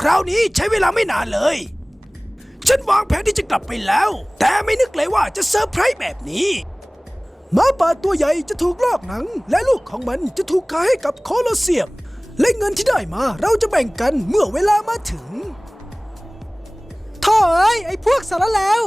คราวนี้ใช้เวลาไม่นานเลย ฉันวางแผนที่จะกลับไปแล้ว แต่ไม่นึกเลยว่าจะเซอร์ไพรส์แบบนี้หมาป่าตัวใหญ่จะถูกลอกหนัง และลูกของมันจะถูกขายให้กับโคลอเซียม และเงินที่ได้มาเราจะแบ่งกันเมื่อเวลามาถึงท่อเอ้ยไอ้พวกสารแล้ว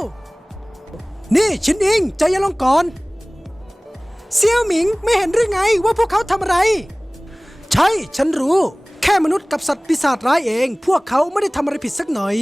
นี่ชินอิงใจเย็นลงก่อนเซี่ยวหมิงไม่เห็นหรือไงว่าพวกเขาทำอะไร ใช่ฉันรู้ ค่มนุษย์กับสัตว์ปีศาจร้ายเอง พวกเขาไม่ได้ทำอะไรผิดสักหน่อย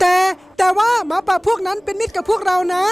แต่แต่ว่าหมาป่าพวกนั้นเป็นมิตรกับพวกเรานะ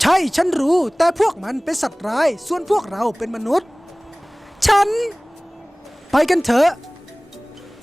ใช่ฉันรู้ แต่พวกมันเป็นสัตว์ร้าย ส่วนพวกเราเป็นมนุษย์ ฉัน ไปกันเถอะ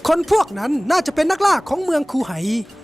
คนพวกนั้นน่าจะเป็นนักล่าของเมืองคูไห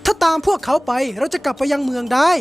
ถ้าตามพวกเขาไปเราจะกลับไปยังเมืองได้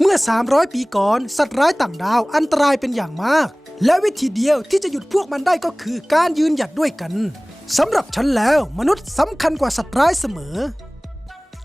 เมื่อ 300 ปีก่อน สัตว์ร้ายต่างดาวอันตรายเป็นอย่างมาก และวิธีเดียวที่จะหยุดพวกมันได้ก็คือการยืนหยัดด้วยกันสำหรับฉันแล้วมนุษย์สำคัญกว่าสัตว์ร้ายเสมอ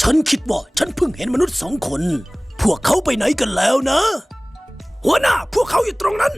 ฉันคิดว่าฉันเพิ่งเห็นมนุษย์สองคน พวกเขาไปไหนกันแล้วนะ หัวหน้าพวกเขาอยู่ตรงนั้น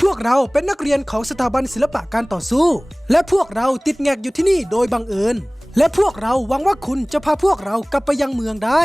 พวกเราเป็นนักเรียนของสถาบันศิลปะการต่อสู้ และพวกเราติดแงกอยู่ที่นี่โดยบังเอิญ และพวกเราหวังว่าคุณจะพาพวกเรากลับไปยังเมืองได้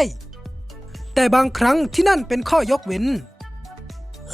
แต่บางครั้งที่นั่นเป็นข้อยกเว้น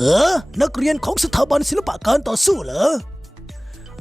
เออ นักเรียนของสถาบันศิลปะการต่อสู้เหรอ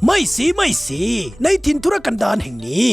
ไม่สิไม่สิในถิ่นธุรกันดารแห่งนี้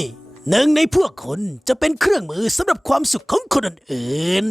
หนึ่งในพวกคนจะเป็นเครื่องมือสำหรับความสุขของคนอื่น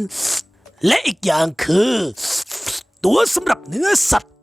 และอีกอย่างคือ ตัวสำหรับเนื้อสัตว์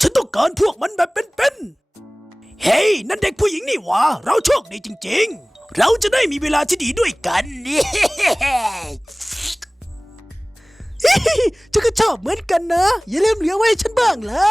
ฉันต้องการพวกมันแบบเป็นๆ เฮ้ย นั่นเด็กผู้หญิงนี่หวะเราโชคดีจริง ๆ เราจะได้มีเวลาที่ดีด้วยกันนก็ ชอบเหมือนกันนะ อย่าลืมเหลือไว้ให้ฉันบ้างล่ะ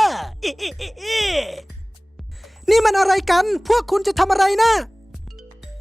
นี่มันอะไรกัน พวกคุณจะทำอะไรนะ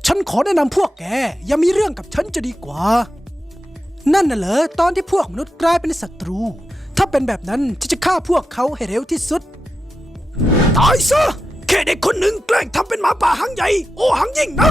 ฉันขอแนะนำพวกแก อย่ามีเรื่องกับฉันจะดีกว่า นั่นน่ะเหรอตอนที่พวกมนุษย์กลายเป็นศัตรู ถ้าเป็นแบบนั้นฉันจะฆ่าพวกเขาให้เร็วที่สุด ตายซะแค่เด็กคนหนึ่งแกล้งทำเป็นหมาป่าหางใหญ่ โอ้หางยิ่งนะ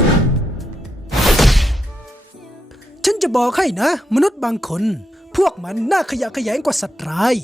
ฉันจะบอกให้นะ มนุษย์บางคน วกมันน่าขยะแขยงกว่าสัตว์ร้าย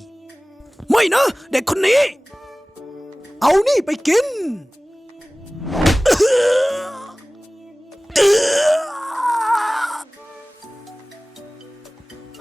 ไม่นะ เด็กคนนี้ เอานี่ไปกิน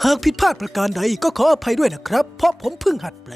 หากผิดพลาดประการใดก็ขออภัยด้วยนะครับ เพราะผมเพิ่งหัดแปล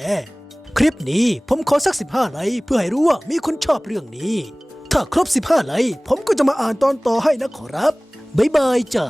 คลิปนี้ผมขอสัก 15 ไลค์เพื่อให้รู้ว่ามีคนชอบเรื่องนี้ ถ้าครบ 15 ไลค์ผมก็จะมาอ่านตอนต่อให้นะขอรับ บ๊ายบายจ้ะ